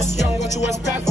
Young, what you was back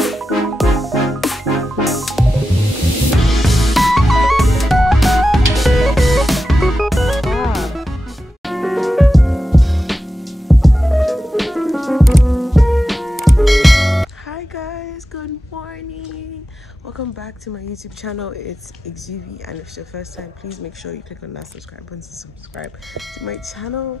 back to my YouTube channel. It's XUV and if it's your first time, please make sure you click on that subscribe button to subscribe to my channel.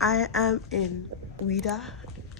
I am in Ouidah.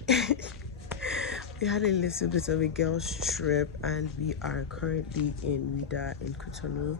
we had a little bit of a girls trip and we are currently in Ouidah in Cotonou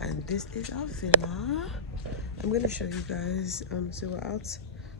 and this is our villa. I'm gonna show you guys um so we're out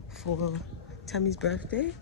for Tami's birthday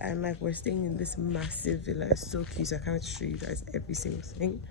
and like we're staying in this massive villa. It's so cute. So i can't show you guys every single thing.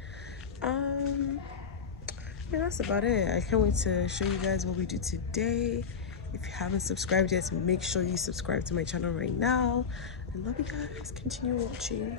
Um yeah that's about it. I can't wait to show you guys what we do today. If you haven't subscribed yet make sure you subscribe to my channel right now. I love you guys. Continue watching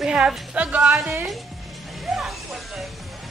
we have the garden.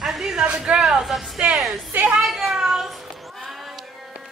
And these are the girls upstairs. Say hi girls. Hi.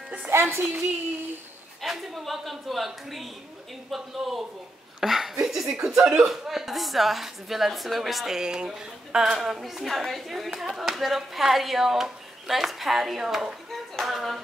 This is MTV. MTV, welcome to our crib in Porto-Novo. Which is in Cotonou. This is our villa, this is where we're staying. Um, you see right here we have a little patio, nice patio. Um,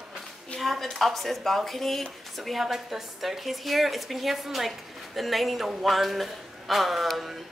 we have an upstairs balcony, so we have like the staircase here. It's been here from like the 1901. Um,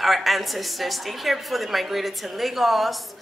our ancestors stayed here before they migrated to Lagos.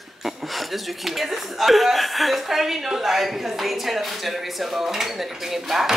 Just joking. Yes, this is us. There's currently no light because they turned off the generator, but we're hoping that they bring it back.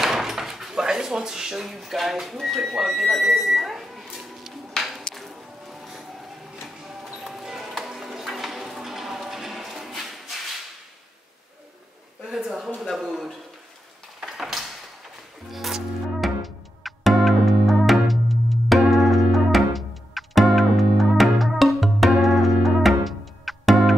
But I just want to show you guys real quick what a villa looks like. We're to a humble abode.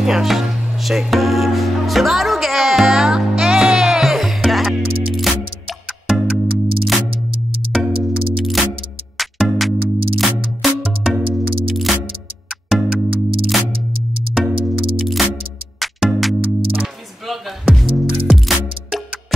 Shake sh- shake. Subaru girl.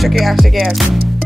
Shake your ass, shake your ass.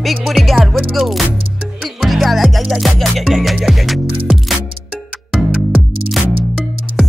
Big booty girl, let's go. Big booty girl. Ay, ay, ay, ay, ay, ay, ay, ay.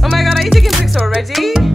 Oh my god, are you taking pics already?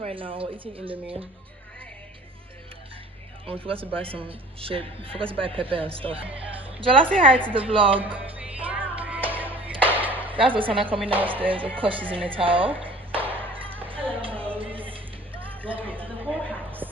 Right now. We're eating Indomie. And we forgot to buy some shit. We forgot to buy pepper and stuff. Jola, say hi to the vlog. That's the Sana coming downstairs. Of course, she's in a towel. Hello. Welcome to the whorehouse.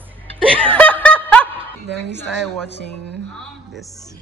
then we started watching this.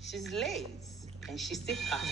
She's late and she's still at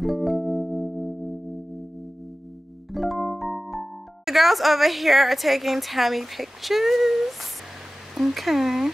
work. Girls over here are taking Tami pictures. Okay.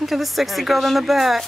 Look at the sexy girl in the back.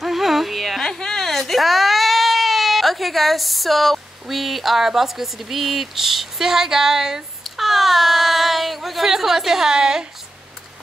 Mm-hmm. Yeah. Hey! Okay, guys, so we are about to go to the beach. Say hi, guys. Hi. We're going to come and say hi.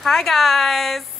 Hi, guys.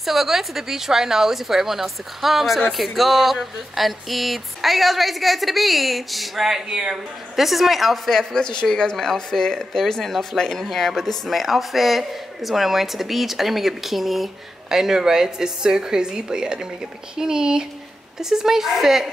So we're going to the beach right now, waiting for everyone else to come so we can go and eat. Are you guys ready to go to the beach? Right here. This is my outfit. I forgot to show you guys my outfit. There isn't enough light in here, but this is my outfit. This is what I'm wearing to the beach. I didn't bring a bikini. I know, right? It's so crazy, but yeah, I didn't bring a bikini. This is my fit.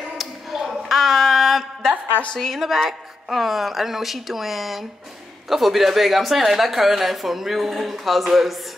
Um, that's Ashley in the back. Um, I don't know what she's doing. God forbid I beg. I'm saying like that Caroline from Real Housewives.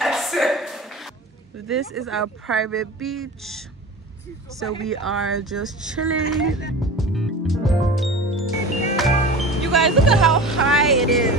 This is our private beach. So we are just chilling. You guys, look at how high it is.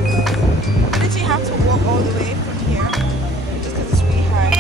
You literally have to walk all the way from here just because it's really high.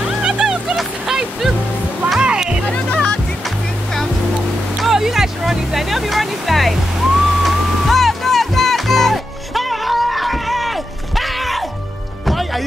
I thought I was gonna slide through. Slide. I don't know how deep it is. Oh, you guys should run inside. Help me run inside.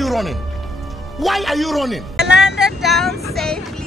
You running? Why are you running? I landed down safely.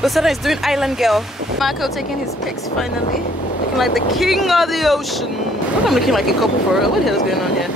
Lusana is doing island girl. Marco taking his pics finally. Looking like the king of the ocean. I'm looking like a couple for real. What the hell is going on here?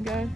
Okay.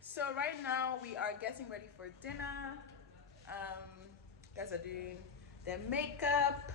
So right now we are getting ready for dinner. Um, guys are doing their makeup.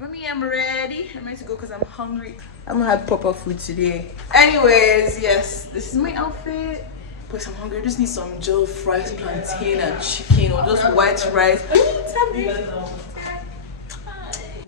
Mommy, I'm ready. I'm ready to go because I'm hungry. I'm gonna have proper food today. Anyways, yes, this is my outfit. Because I'm hungry. I just need some jollof fries, plantain, and chicken, or just white rice.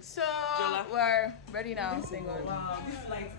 So we're ready now.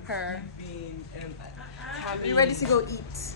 Her. We ready to go eat.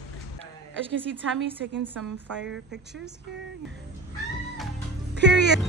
As you can see, Tami's taking some fire pictures here. Period.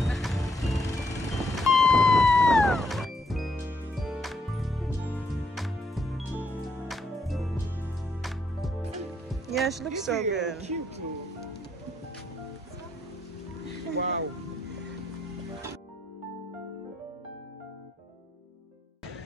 Yeah, she looks so good. Cute. Wow.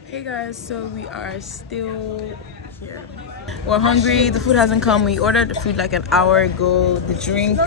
Hey guys, so we are still here. We're hungry, the food hasn't come. We ordered the food like an hour ago. The drink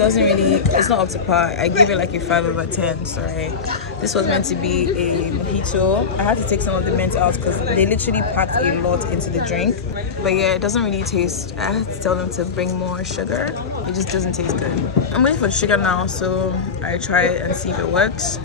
doesn't really, it's not up to par. I give it like a 5 over 10, sorry. This was meant to be a mojito. I had to take some of the mint out because they literally packed a lot into the drink. But yeah, it doesn't really taste, I had to tell them to bring more sugar. It just doesn't taste good. I'm waiting for the sugar now, so I try it and see if it works.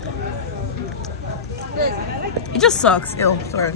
It just sucks. Ill. Sorry.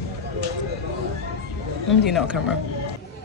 Let me do not camera.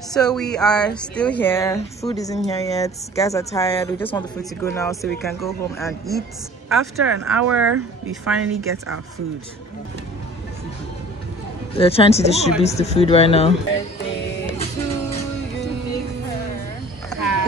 So we are still here. Food isn't here yet. Guys are tired. We just want the food to go now so we can go home and eat. After an hour, we finally get our food. They're trying to distribute the food right now.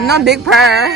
Not big purr.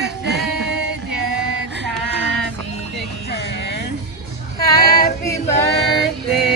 Happy birthday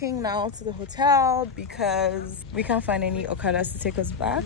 walking now to the hotel because we can't find any Okadas to take us back.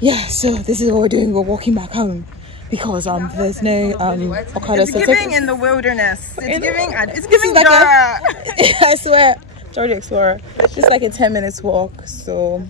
Yeah, so this is what we're doing. We're walking back home because um there's no um Okadas It's to take giving in the wilderness. It's In- giving. It's giving is like Jara. a- I swear, Georgia Explorer. It's like a 10 minutes walk, so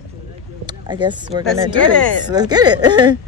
I guess we're gonna Let's do get it. it. So let's get it.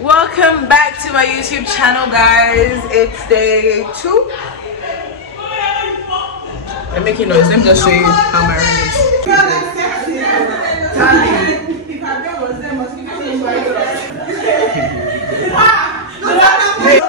Welcome back to my YouTube channel, guys. It's day two. I'm making noise. Let me just show you how my room is.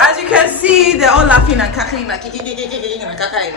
As you can see, they're all laughing and cackling like and cackling.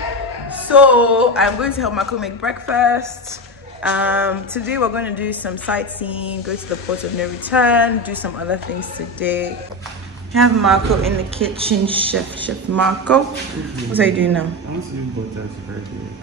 So I'm going to help Marco make breakfast. Um, today we're going to do some sightseeing, go to the port of no return, do some other things today. Have Marco in the kitchen, Chef Chef Marco. What are you doing now? I want to use butter to very.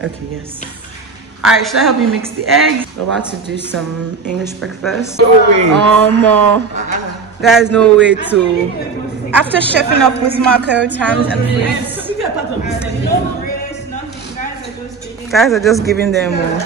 Okay, yes. Alright, should I help you mix the eggs? We're about to do some English breakfast. Um, uh, there's no way to. After chefing up with Marco, times and fruits, guys are just giving them. Uh,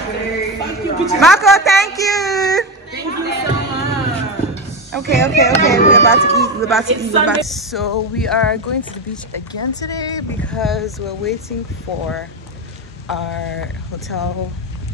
Marco, thank you. Okay, okay, okay. We're about to eat. We're about to eat. We're about to... So we are going to the beach again today because we're waiting for our hotel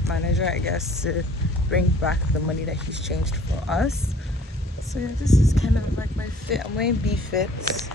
manager, I guess, to bring back the money that he's changed for us. So yeah, this is kind of like my fit. I'm wearing B fits.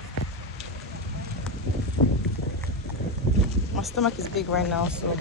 My stomach is big right now, so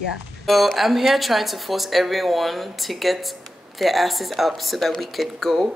yeah. So I'm here trying to force everyone to get their asses up so that we could go.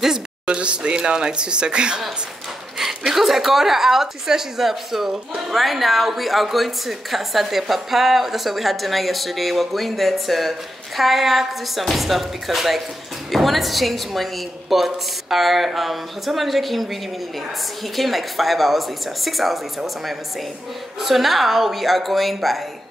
This was just laying down like two seconds. because I called her out. She said she's up. So right now we are going to Casa del Papa. That's where we had dinner yesterday. We're going there to kayak, do some stuff because like we wanted to change money, but our um, hotel manager came really, really late. He came like five hours later, six hours later. What am I even saying? So now we are going by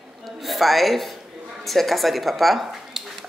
five to Casa del Papa.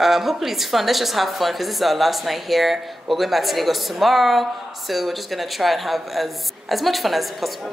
Um, hopefully it's fun. Let's just have fun because this is our last night here. We're going back to Lagos tomorrow, so we're just gonna try and have as as much fun as possible.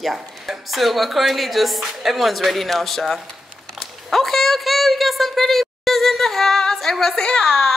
Yeah. So we're currently just everyone's ready now, Sha. Okay, okay, we got some pretty in the house. Everyone say hi.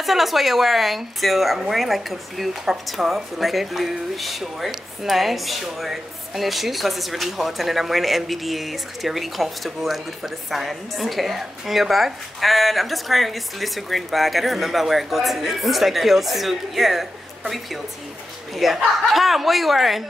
Food Frida, tell us what you're wearing. So I'm wearing like a blue crop top with like Okay. blue shorts. Nice. shorts. And your shoes? Because it's really hot and then I'm wearing MVDAs because they're really comfortable and good for the sand. So, Okay. yeah. And your bag? And I'm just carrying this little green bag. I don't remember where I got it. Looks like And then- PLT. So yeah, probably PLT. Yeah. Pam, what are you wearing?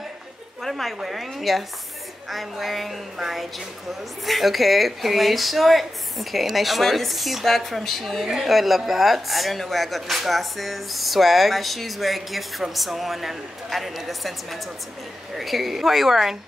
What am I wearing? Yes. I'm wearing my gym clothes. Okay, I'm period. shorts. Okay, nice shorts. I'm wearing this cute bag from Shein. Oh, I love that. I don't know where I got these glasses. Swag. My shoes were a gift from someone, and I don't know. They're sentimental to me. Period. Period. What are you wearing?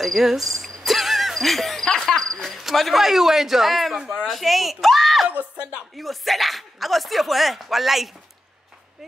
I guess. what are you wearing, John? Um, Shein. I go send that. You go send that. I go steal for her. One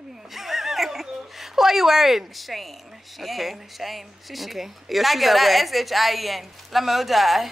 life. What are you wearing? Shein. Shein. Okay. Shein. She, she. Okay. Your shoes are that where? S H I E N. Lamoda.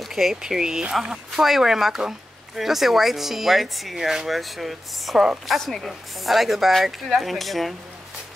Okay, period. What are you wearing, Marco? Just a white tee. White tee and white shorts. Crocs. Ask me again. I like the bag. Thank you.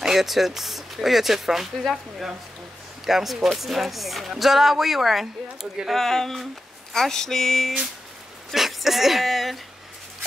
And your toots. Where your tooth from? Please ask me again. Damn sports, nice. Jola, what are you wearing? Um, Ashley, thrifted.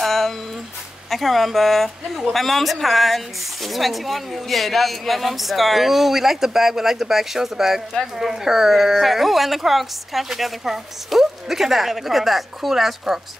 um, I can't remember. My mom's pants, 21 Wool Street, my mom's scarf. Ooh, we like the bag. We like the bag. Show us the bag. Her. Ooh, and the Crocs. Can't forget the Crocs. Ooh, look at Can't that. Look at that. Cool ass Crocs.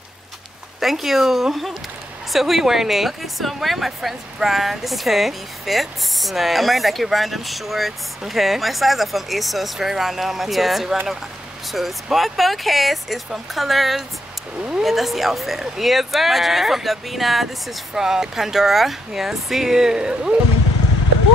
Thank you. So who you wearing, Nate? Okay, so I'm wearing my friend's brand. This Okay. is from B-Fits. Nice. I'm wearing like a random shorts. Okay. My size are from ASOS, very random. My toes Yeah. are random toes. But my phone case is from Colors. Yeah, that's the outfit. Yes, sir. My jewelry from Davina. This is from Pandora. Yeah, see it.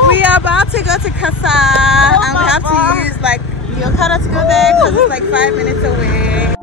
We are about to go to Casa and we have to use like the Okada to go there because it's like five minutes away.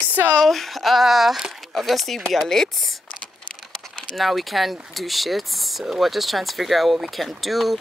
So, uh, obviously we are late. Now we can't do shit. So we're just trying to figure out what we can do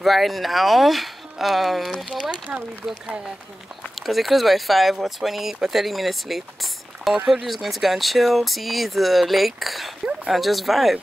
right now. Um, But why can't we go kayaking? because it closed by 5 or 20 or 30 minutes late. We're probably just going to go and chill, see the lake, and just vibe.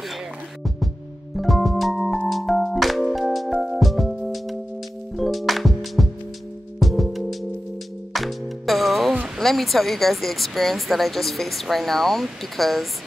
So let me tell you guys the experience that I just faced right now because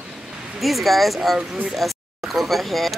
these guys are rude as f- over here.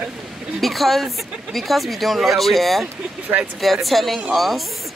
Because because we don't lodge here, they're telling us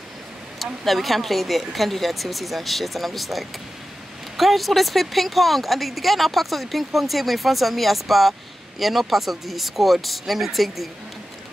that we can't play the we can't do the activities and shit and I'm just like God, I just want to play ping pong and the, the guy now packed up the ping pong table in front of me as per you're not part of the squad. Let me take the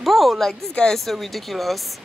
bro, like this guy is so ridiculous.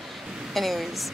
Anyways,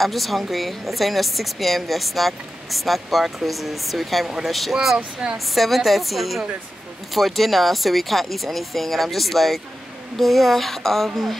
I'm just hungry. They're telling us 6 p.m. their snack snack bar closes, so we can't even order shit. 7:30 for dinner, so we can't eat anything, and I'm just like, but yeah, um,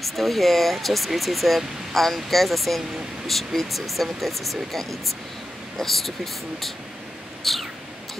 still here, just irritated, and guys are saying we should wait till 7:30 so we can eat their stupid food.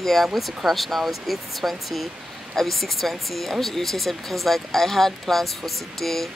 Yeah, I'm going to crash now. It's 8:20. I'll be 6:20. I'm just irritated because like I had plans for today,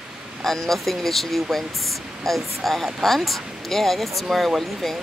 and nothing literally went as I had planned. Yeah, I guess tomorrow we're leaving.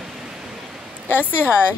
Guys, say hi.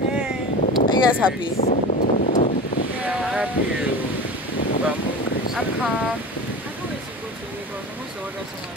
Hey. Are you guys happy? Calm.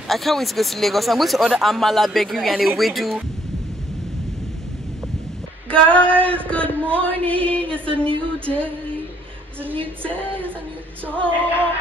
I can't wait to go to Lagos. I'm going to order amala, gbegiri, and ewedu. Guys, good morning. It's a new day. It's a new day. It's a new dawn.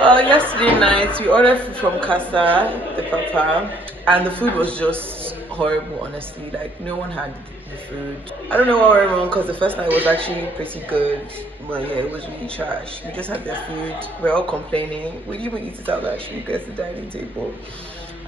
Uh, yesterday night we ordered food from Casa del Papa, and the food was just horrible. Honestly, like no one had the food. I don't know what went wrong because the first night was actually pretty good, but yeah, it was really trash. We just had their food. We're all complaining. We didn't even eat it out actually because the dining table.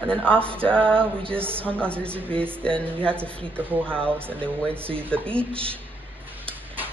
And then after we just hung out a little bit, then we had to flee the whole house, and then we went to the beach.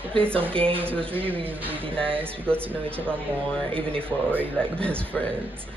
We played some games. It was really, really, really nice. We got to know each other more, even if we're already like best friends.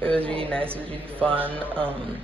It was really nice. It was really fun. Um,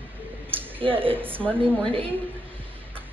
yeah, it's Monday morning,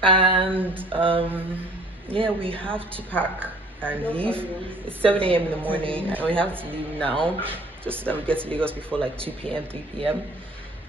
and um, yeah, we have to pack and leave. It's 7 a.m. in the morning, and we have to leave now, just so that we get to Lagos before like 2 p.m., 3 p.m.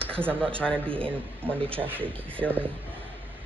Because I'm not trying to be in Monday traffic. You feel me?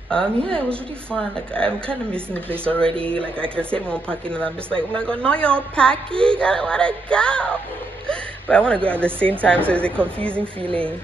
Um, yeah, it was really fun. Like I'm kind of missing the place already. Like I can see everyone packing, and I'm just like, oh my god, no, you're packing. I don't want to go. but I want to go at the same time, so it's a confusing feeling.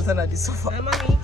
Guys. See at the sofa. Hi, mommy.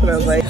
I was like,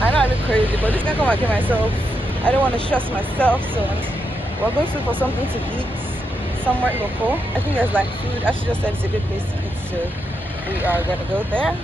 I know I look crazy, but this guy come and get myself. I don't want to stress myself, so we're going to for something to eat somewhere local. I think there's like food. I should just said it's a good place to eat, so we are gonna go there.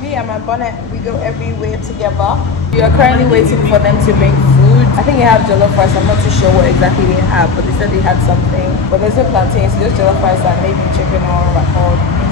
Me and my bonnet, we go everywhere together. we are currently waiting for them to bring food. I think they have jollof rice. I'm not too sure what exactly they have, but they said they had something. But there's no plantains, just jollof rice and maybe chicken or,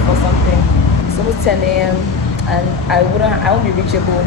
or something. It's almost 10 a.m. and I wouldn't, I won't be reachable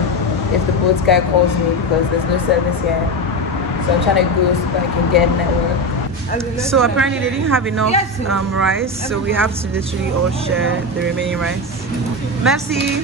if the boat guy calls me because there's no service here. So I'm trying to go so that I can get network. So apparently they didn't have enough um, rice, so we have to literally all share the remaining rice. Merci.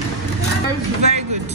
Very good.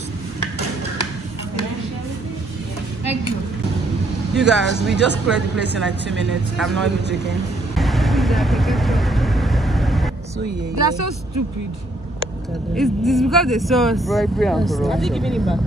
Thank you. You guys, we just cleared the place in like two minutes. I'm not even joking. So yeah. They are so stupid. It's, it's because they saw us. Bribery and corruption. Have you given it back?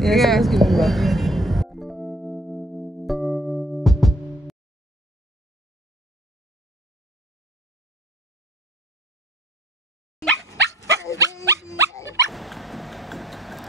Yes, Yeah. let's give him back.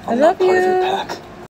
I love you.